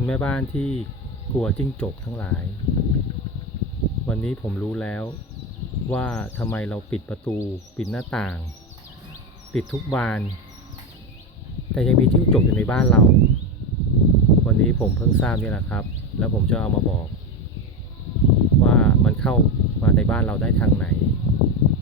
คุณแม่บ้านที่กลัวจิ้งจกทั้งหลาย วันนี้ผมรู้แล้วว่าทำไมเราปิดประตู ปิดหน้าต่าง ปิดทุกบาน แต่ยังมีจิ้งจกอยู่ในบ้านเรา วันนี้ผมเพิ่งทราบนี่แหละครับ แล้วผมจะเอามาบอก ว่ามันเข้ามาในบ้านเราได้ทางไหน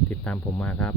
ติดตามผมมาครับ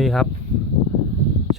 นี่ครับ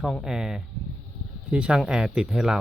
ช่องแอร์ที่ช่างแอร์ติดให้เรา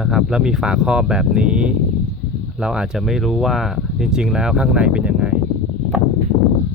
นะครับแล้วมีฝาครอบแบบนี้ เราอาจจะไม่รู้ว่าจริง ๆ แล้วข้างในเป็นยังไง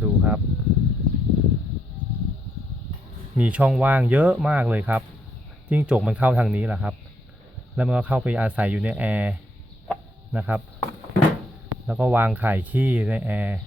ดูครับ มีช่องว่างเยอะมากเลยครับจิ้งจกมันเข้าทางนี้แหละครับ แล้วมันก็เข้าไปอาศัยอยู่ในแอร์นะครับ แล้วก็วางไข่ขี้ในแอร์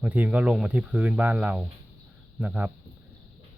บางทีมันก็ลงมาที่พื้นบ้านเรานะครับ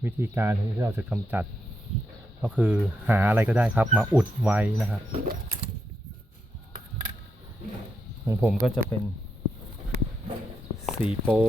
วิธีการที่เราจะกำจัด ก็คือหาอะไรก็ได้ครับ มาอุดไว้นะครับ ของผมก็จะเป็นสีโป๊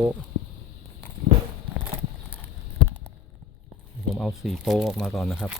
ผมเอาสีโป๊ออกมาก่อนนะครับ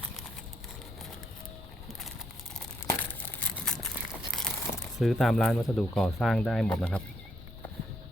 ซื้อตามร้านวัสดุก่อสร้างได้หมดนะครับ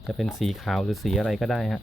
จะเป็นสีขาวหรือสีอะไรก็ได้ฮะ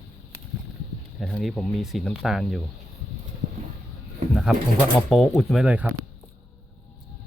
แต่ทางนี้ผมมีสีน้ำตาลอยู่ นะครับ ผมก็เอาโป๊อุดไว้เลยครับ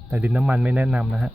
แต่ดินน้ำมันไม่แนะนำนะฮะ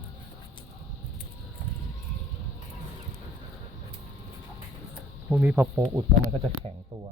พวกนี้พอโป๊อุดแล้วมันก็จะแข็งตัว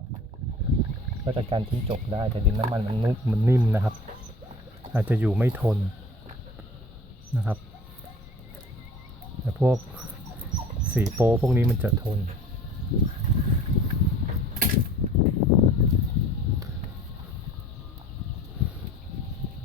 ก็จะการทิ้งจกได้ แต่ดินน้ำมันมันนุ่มมันนิ่มนะครับ อาจจะอยู่ไม่ทนนะครับ แต่พวกสีโป๊พวกนี้มันจะทน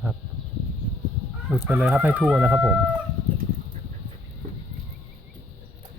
ครับ อุดไปเลยครับให้ทั่วนะครับผม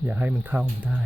อย่าให้มันเข้ามได้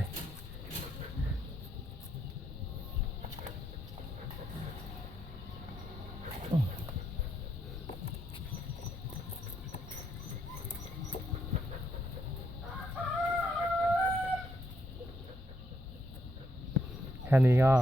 แค่นี้ก็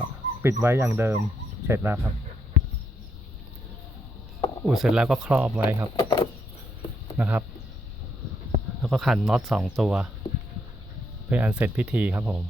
ปิดไว้อย่างเดิมเสร็จแล้วครับ อุดเสร็จแล้วก็ครอบไว้ครับ นะครับ แล้วก็ขันน็อตสองตัว เป็นอันเสร็จพิธีครับผม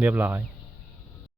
เรียบร้อย